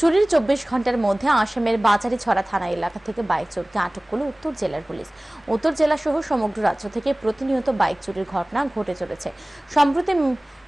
চুরির চব্বিশ ঘণ্টার মধ্যে আসামের বাজারি ছড়া থানা এলাকা থেকে বাইক চোরকে আটক করল উত্তর জেলার পুলিশ। উত্তর জেলা সহ সমগ্র রাজ্য থেকে প্রতিনিয়ত বাইক চুরির ঘটনা ঘটে চলেছে। সম্প্রতি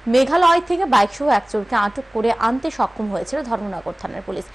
মেঘালয় থেকে বাইক সহ এক চোরকে আটক করে আনতে সক্ষম হয়েছিল ধর্মনগর থানার পুলিশ।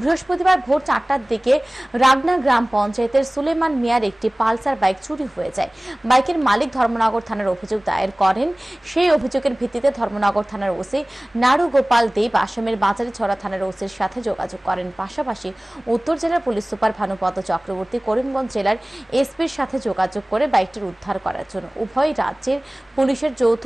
বৃহস্পতিবার ভোর চারটার দিকে রাগনা গ্রাম পঞ্চায়েতের সুলেমান মিয়ার একটি পালসার বাইক চুরি হয়ে যায়। বাইকের মালিক ধর্মনগর থানার অভিযোগ দায়ের করেন। সেই অভিযোগের ভিত্তিতে ধর্মনগর থানার ওসি নারু গোপাল দেব আসামের বাজারে ছড়া থানার ওসির সাথে যোগাযোগ করেন। পাশাপাশি উত্তর জেলার পুলিশ সুপার ভানুপদ চক্রবর্তী করিমগঞ্জ জেলার এসপির সাথে যোগাযোগ করে বাইকটির উদ্ধার করার জন্য উভয় রাজ্যের পুলিশের যৌথ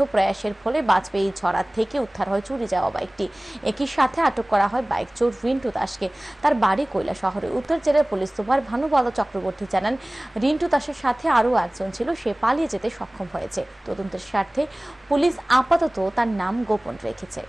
প্রয়াসের ফলে বাজপেয়ী ছড়া থেকে উদ্ধার হয় চুরি যাওয়া বাইকটি। একই সাথে আটক করা হয় বাইক চোর রিন্টু দাসকে। তার বাড়ি কৈলা শহরে। উত্তর জেলার পুলিশ সুপার ভানুপদ চক্রবর্তী জানান, রিন্টু দাসের সাথে আরও একজন ছিল, সে পালিয়ে যেতে সক্ষম হয়েছে। তদন্তের স্বার্থে পুলিশ আপাতত তার নাম গোপন রেখেছে।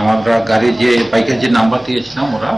আমরা গাড়ি যে বাইকের যে নাম্বার দিয়েছিলাম ওরা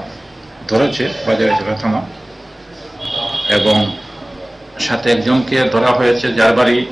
ধরেছে, বাজারে থানা। এবং সাথে একজনকে ধরা হয়েছে, যার বাড়ি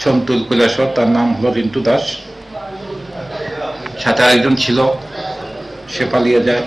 ছন্তুল কৈলাসর তার নাম হলো রিন্টু দাস। সাথে আরেকজন ছিল, সে পালিয়ে যায়।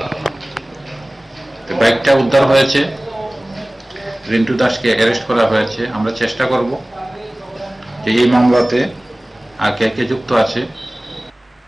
বাইকটা উদ্ধার হয়েছে। রিন্টু দাসকে অ্যারেস্ট করা হয়েছে। আমরা চেষ্টা করব যে এই মামলাতে আর কে কে যুক্ত আছে।